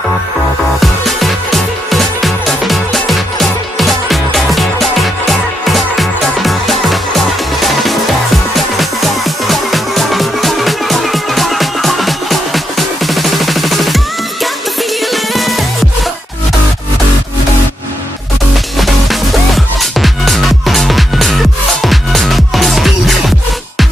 Thank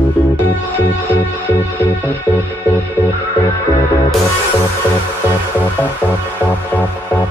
Thank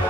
you.